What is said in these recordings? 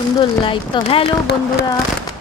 সুন্দর লাইট তো হ্যালো বন্ধুরা।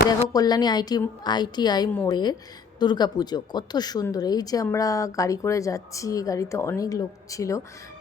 দেখো কল্যাণী আইটি, আইটিআই মোড়ে দুর্গা পুজো, কত সুন্দর। এই যে আমরা গাড়ি করে যাচ্ছি গাড়িতে অনেক লোক ছিল।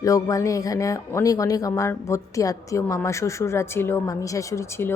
লোক মানে এখানে অনেক অনেক আমার ভর্তি আত্মীয়, মামা শ্বশুররা ছিল, মামি শাশুড়ি ছিল,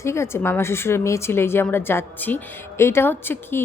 ঠিক আছে? মামা শ্বশুরের মেয়ে ছিল, এই যে আমরা যাচ্ছি। এইটা হচ্ছে কি?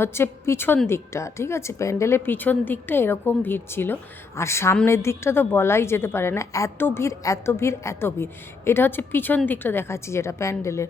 হচ্ছে পিছন দিকটা, ঠিক আছে? প্যান্ডেলের পিছন দিকটা এরকম ভিড় ছিল। আর সামনের দিকটা তো বলাই যেতে পারে না। এত ভিড় এত ভিড় এত ভিড়। এটা হচ্ছে পিছন দিকটা দেখাচ্ছি যেটা প্যান্ডেলের।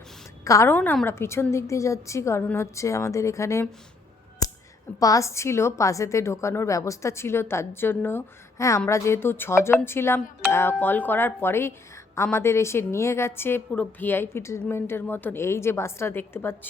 কারণ আমরা পিছন দিক দিয়ে যাচ্ছি, কারণ হচ্ছে আমাদের এখানে পাস ছিল, পাসেতে ঢোকানোর ব্যবস্থা ছিল, তার জন্য হ্যাঁ আমরা যেহেতু ছজন ছিলাম কল করার পরেই আমাদের এসে নিয়ে গেছে পুরো ভিআইপি ট্রিটমেন্টের মতন। এই যে বাসটা দেখতে পাচ্ছ,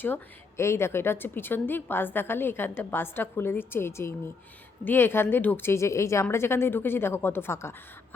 এই দেখো, এটা হচ্ছে পিছন দিক বাস দেখালে এখানটা বাসটা খুলে দিচ্ছে এই যে ইনি। দিয়ে এখান দিয়ে ঢুকছে, এই যে এই যে আমরা যেখান দিয়ে ঢুকেছি দেখো কত ফাঁকা।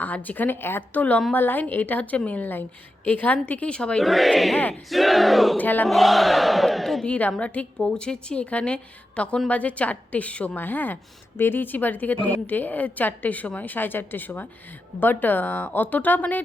আর যেখানে এত লম্বা লাইন, এটা হচ্ছে মেন লাইন। এখান থেকেই সবাই ঢুকছে হ্যাঁ? ঠেলা মেরে কত ভিড়, আমরা ঠিক পৌঁছেছি এখানে তখন বাজে চারটের সময় হ্যাঁ? বেরিয়েছি বাড়ি থেকে তিনটে, চারটের সময়, সাড়ে চারটের সময়। বাট অতটা মানে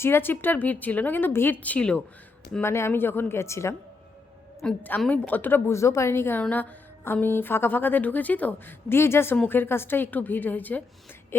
চিরাচিপটার ভিড় ছিল না, কিন্তু ভিড় ছিল। মানে আমি যখন গেছিলাম, আমি অতটা বুঝতেও পারিনি কেননা আমি ফাঁকা ফাঁকাতে ঢুকেছি তো, দিয়ে জাস্ট মুখের কাজটাই একটু ভিড় হয়েছে।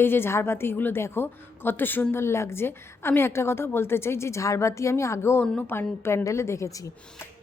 এই যে ঝাড়বাতিগুলো দেখো, কত সুন্দর লাগছে। আমি একটা কথা বলতে চাই যে ঝাড়বাতি আমি আগেও অন্য প্যান্ডেলে দেখেছি।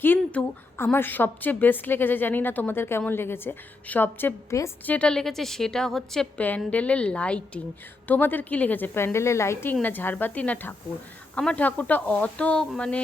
কিন্তু আমার সবচেয়ে বেস্ট লেগেছে, জানি না তোমাদের কেমন লেগেছে, সবচেয়ে বেস্ট যেটা লেগেছে সেটা হচ্ছে প্যান্ডেলের লাইটিং তোমাদের কি লেগেছে, প্যান্ডেলের লাইটিং না ঝাড়বাতি না ঠাকুর? আমার ঠাকুরটা অত মানে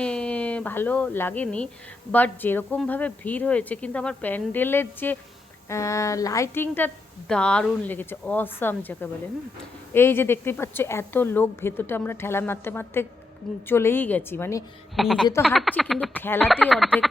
ভালো লাগেনি বাট যেরকমভাবে ভিড় হয়েছে, কিন্তু আমার প্যান্ডেলের যে লাইটিংটা দারুণ লেগেছে অসাম যাকে বলে। এই যে দেখতেই পাচ্ছ, এত লোক ভেতরটা আমরা ঠেলা মারতে মারতে চলেই গেছি মানে নিজে তো হাঁটছি, কিন্তু ঠেলাতেই অর্ধেক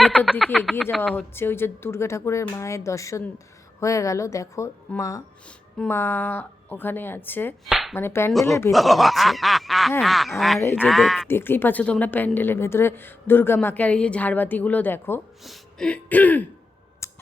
ভেতর দিকে এগিয়ে যাওয়া হচ্ছে ওই যে দুর্গা ঠাকুরের মায়ের দর্শন হয়ে গেল, দেখো মা মা ওখানে আছে মানে প্যান্ডেলের ভেতরে আছে। হ্যাঁ আর এই যে দেখতেই পাচ্ছ তোমরা প্যান্ডেলের ভেতরে দুর্গা মাকে আর এই যে ঝাড়বাতিগুলো দেখো।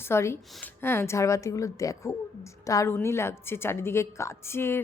সরি হ্যাঁ ঝাড়বাতিগুলো দেখো দারুণই লাগছে চারিদিকে কাচের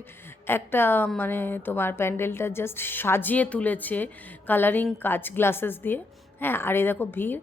একটা মানে তোমার প্যান্ডেলটা জাস্ট সাজিয়ে তুলেছে কালারিং কাচ গ্লাসেস দিয়ে। হ্যাঁ আর এই দেখো ভিড়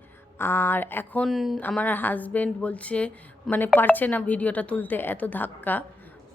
আর এখন আমার হাজবেন্ড বলছে মানে পারছে না ভিডিওটা তুলতে এত ধাক্কা।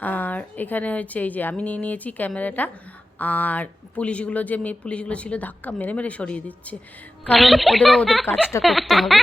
আর এখানে হচ্ছে এই যে আমি নিয়ে নিয়েছি ক্যামেরাটা, আর পুলিশগুলো যে মেয়ে পুলিশগুলো ছিল ধাক্কা মেরে মেরে সরিয়ে দিচ্ছে। কারণ ওদেরও ওদের কাজটা করতে হবে।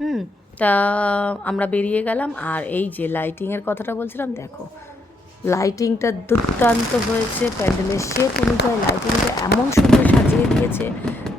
হুম, তা আমরা বেরিয়ে গেলাম, আর এই যে লাইটিংয়ের কথাটা বলছিলাম, দেখো। লাইটিংটা দুর্দান্ত হয়েছে প্যান্ডেলের শেপ অনুযায়ী লাইটিংটা এমন সুন্দর সাজিয়ে দিয়েছে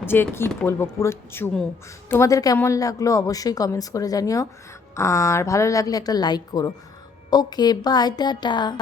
যে কি বলব, পুরো চুমু। তোমাদের কেমন লাগল অবশ্যই কমেন্টস করে জানিও, আর ভালো লাগলে একটা লাইক করো। Okay bye tata.